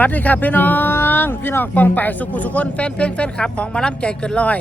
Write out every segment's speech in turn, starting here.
วัสดีครับพี่น้อง พี่น้องปองป่ายสุขุสุขนแฟนเพลงแฟนคลับของมาล่ำใจเกินร้อย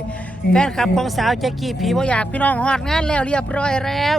แฟนคลับของสาวแจ็กกี้ผีว่าอยากพี่น้องฮอดงานแล้วเรียบร้อยแล้ว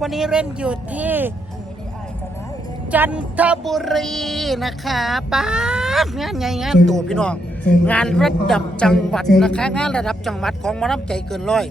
วันนี้เล่นอยู่ที่ จันทบุรีนะคะป้างานใหญ่งานตัวพี่น้อง งานระดับจังหวัดนะคะ งานระดับจังหวัดของมาล่ำใจเกินร้อย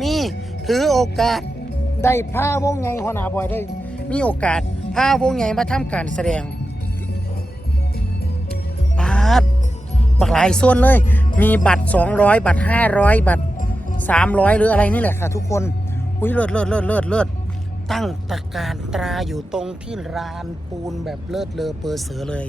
มีถือโอกาสได้พาวงไงหัวหน้าบอยได้ มีโอกาสพาวงไงมาทำการแสดง บาทบักหลายส่วนเลย มีบัตร 200 บัตร 500 บัตร 300 หรืออะไรนี่แหละค่ะ ทุกคนอุ้ยเลิศเลิศเลิศเลิศเลิศตั้งตะการตราอยู่ตรงที่รานปูนแบบเลิศเลอเปอเสือเลย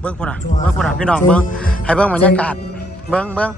เบิ้งพุ่นอะเบิ้งพุ่นอะพี่น้องเบิ้งให้เบิ้งบรรยากาศ เบิ้งเบิ้ง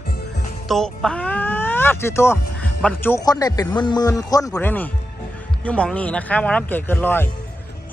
โตะป้าดที่ตัวบรรจุคนได้เป็นหมื่นๆคนผู้ใดนี่อยุ่หมองนี่นะคะหมาล้ำเก๋เกินร้อยพ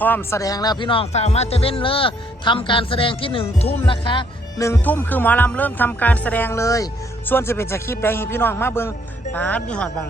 ร้อมแสดงแล้วพี่น้องฝากมาเตเว่นเลอทำการแสดงที่หนึ่งทุ่มนะคะหนึ่งทุ่มคือหมอลำเริ่มทำการแสดงเลย ส่วนจะเป็นจะคลิปใดให้พี่น้องมาเบิงปาดมีหอดบัง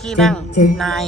ที่นั่งนาย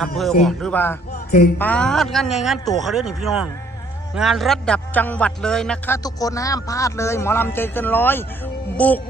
อำเภอบอกหรือว่าปาดงานใหญ่งานตัวเขาด้วยนี่พี่น้อง งานระดับจังหวัดเลยนะคะ ทุกคนห้ามพลาดเลย หมอลำใจเกินร้อย บุก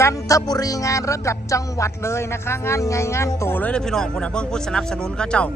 จันทบุรีงานระดับจังหวัดเลยนะคะ งานไงงานโตเลยเลยพี่น้องคนนะเบิ้งผู้สนับสนุนเขาเจ้า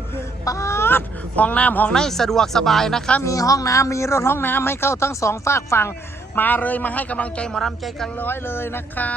ป๊าดห้องน้ำห้องในสะดวกสบายนะคะ มีห้องน้ำมีรถห้องน้ำให้เข้าทั้งสองฝากฝั่ง มาเลยมาให้กำลังใจหมอรำใจกันร้อยเลยนะคะ